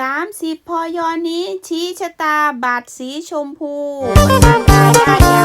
30 พอยอนี้ชี้ชะตาบัตรสีชมพูประกันายได้อย่า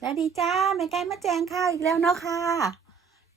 สวัสดีจ้าแม่ไก่มาแจงข้าวอีกแล้วเนาะค่ะ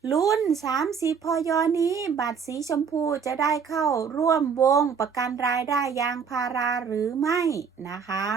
รุ่น 30 พยนี้ บัตรสีชมพูจะได้เข้าร่วมวงประกันรายได้ยางพาราหรือไม่นะคะ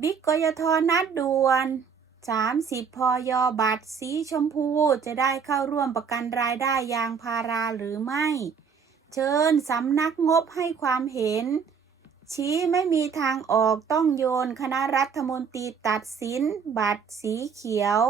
บิ๊กกยทนัดด่วน 30 พยบัตรสีชมพูจะได้เข้าร่วมประกันรายได้ยางพาราหรือไม่ เชิญสำนักงบให้ความเห็น ชี้ไม่มีทางออกต้องโยนคณะรัฐมนตรีตัดสิน บัตรสีเขียว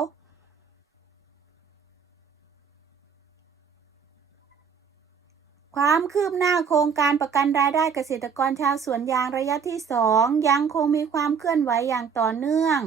ความคืบหน้าโครงการประกันรายได้เกษตรกรชาวสวนยางระยะที่ 2 ยังคงมีความเคลื่อนไหวอย่างต่อเนื่อง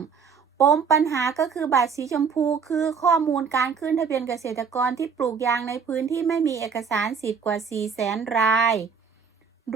ปมปัญหาก็คือบัตรสีชมพูคือข้อมูลการขึ้นทะเบียนเกษตรกรที่ปลูกยางในพื้นที่ไม่มีเอกสารสิทธิ์กว่า 4 0 0แสนราย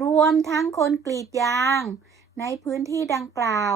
รวมทั้งคนกรีดยาง ในพื้นที่ดังกล่าว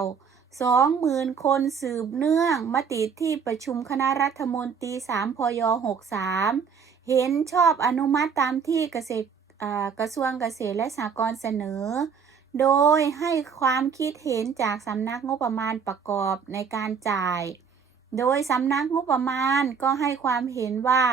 20,000 คนสืบเนื่อง มติที่ประชุมคณะรัฐมนตรี 3 พย 63 เห็นชอบอนุมัติตามที่เกษตรอ่ากระทรวงเกษตรและสหกรณ์เสนอ โดยให้ความคิดเห็นจากสำนักงบประมาณประกอบในการจ่าย โดยสำนักงบประมาณก็ให้ความเห็นว่า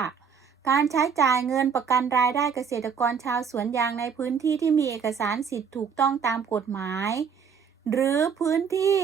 การใช้จ่ายเงินประกันรายได้เกษตรกรชาวสวนยางในพื้นที่ที่มีเอกสารสิทธิ์ถูกต้องตามกฎหมาย หรือพื้นที่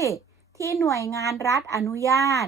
ที่หน่วยงานรัฐอนุญาต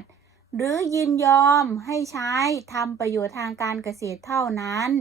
หรือยินยอมให้ใช้ทำประโยชน์ทางการเกษตรเท่านั้น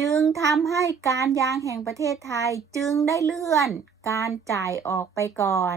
จึงทำให้การยางแห่งประเทศไทยจึงได้เลื่อนการจ่ายออกไปก่อน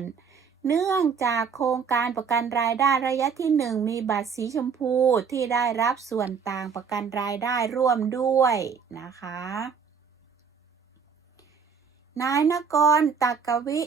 เนื่องจากโครงการประกันรายได้ระยะที่ 1 มีบัตรสีชมพูที่ได้รับส่วนต่างประกันรายได้ร่วมด้วยนะคะ นายนกรตักกวิ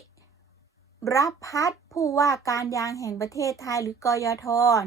รับพัฒน์ผู้ว่าการยางแห่งประเทศไทยหรือกยท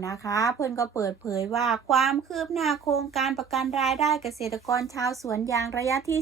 นะคะ เพื่อนก็เปิดเผยว่าความคืบหน้าโครงการประกันรายได้เกษตรกรชาวสวนยางระยะที่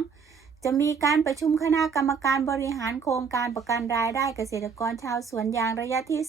2 จะมีการประชุมคณะกรรมการบริหารโครงการประกันรายได้เกษตรกรชาวสวนยางระยะที่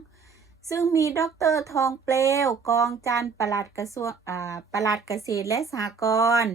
2 ซึ่งมีดรทองเปลว กองจันทร์ปลัดกระทรวงอ่าปลัดเกษตรและสหกรณ์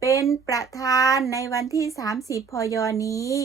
เป็นประธานในวันที่ 30 พยนี้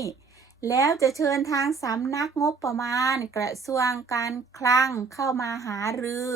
แล้วจะเชิญทางสำนักงบประมาณกระทรวงการคลังเข้ามาหารือ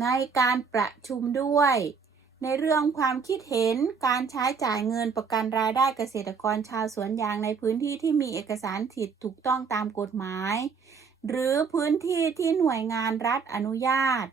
ในการประชุมด้วย ในเรื่องความคิดเห็นการใช้จ่ายเงินประกันรายได้เกษตรกรชาวสวนยางในพื้นที่ที่มีเอกสารสิทธิ์ถูกต้องตามกฎหมาย หรือพื้นที่ที่หน่วยงานรัฐอนุญาต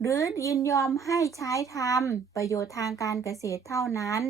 หรือยินยอมให้ใช้ทำประโยชน์ทางการเกษตรเท่านั้น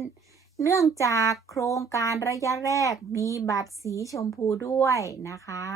เนื่องจากโครงการระยะแรกมีบัตรสีชมพูด้วยนะคะ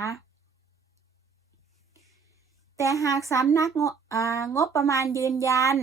แต่หากสำนักงบอ่างบประมาณยืนยัน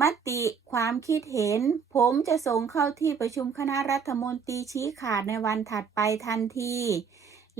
มติความคิดเห็น ผมจะส่งเข้าที่ประชุมคณะรัฐมนตรีชี้ขาดในวันถัดไปทันที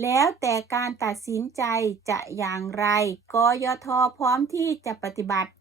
แล้วแต่การตัดสินใจจะอย่างไรกยทพร้อมที่จะปฏิบัติ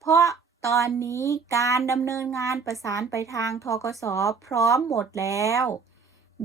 เพราะ ตอนนี้การดำเนินงานประสานไปทางทกสพร้อมหมดแล้ว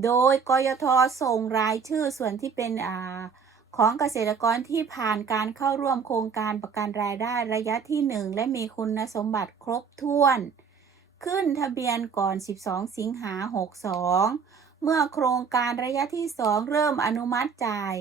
โดยกยทส่งรายชื่อส่วนที่เป็นอาของเกษตรกรที่ผ่านการเข้าร่วมโครงการประกันรายได้ระยะที่ 1 และมีคุณสมบัติครบถ้วน ขึ้นทะเบียนก่อน 12 สิงหา 62 เมื่อโครงการระยะที่ 2 เริ่มอนุมัติจ่าย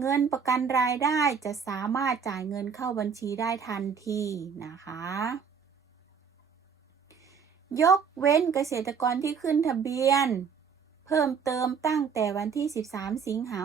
เงินประกันรายได้จะสามารถจ่ายเงินเข้าบัญชีได้ทันทีนะคะ ยกเว้นเกษตรกรที่ขึ้นทะเบียน เพิ่มเติมตั้งแต่วันที่ 13 สิงหา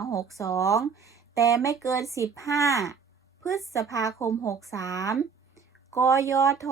62 แต่ไม่เกิน 15 พฤษภาคม 63 กยท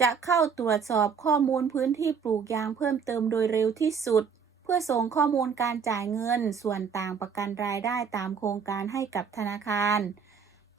จะเข้าตรวจสอบข้อมูลพื้นที่ปลูกยางเพิ่มเติมโดยเร็วที่สุด เพื่อส่งข้อมูลการจ่ายเงินส่วนต่างประกันรายได้ตามโครงการให้กับธนาคาร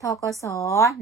ทกส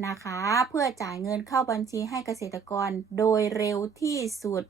นะคะ เพื่อจ่ายเงินเข้าบัญชีให้เกษตรกรโดยเร็วที่สุด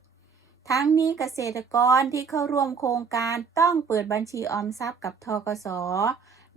ทั้งนี้เกษตรกรที่เข้าร่วมโครงการต้องเปิดบัญชีออมทรัพย์กับทกส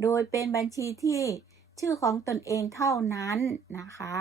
โดยเป็นบัญชีที่ชื่อของตนเองเท่านั้นนะคะ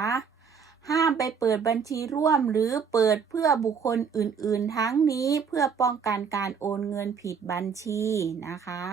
ห้ามไปเปิดบัญชีร่วมหรือเปิดเพื่อบุคคลอื่น ๆ ทั้งนี้เพื่อป้องกันการโอนเงินผิดบัญชีนะคะ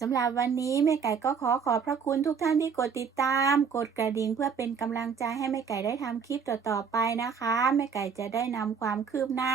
สำหรับวันนี้แม่ไก่ก็ขอขอบพระคุณทุกท่านที่กดติดตาม กดกระดิ่งเพื่อเป็นกำลังใจให้แม่ไก่ได้ทำคลิปต่อๆไปนะคะแม่ไก่จะได้นำความคืบหน้า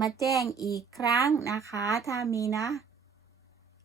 มาแจ้งอีกครั้งนะคะ ถ้ามีนะ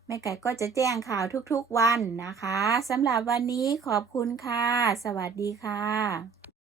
แม่ไก่ก็จะแจ้งข่าวทุกๆวันนะคะสำหรับวันนี้ขอบคุณค่ะ สวัสดีค่ะ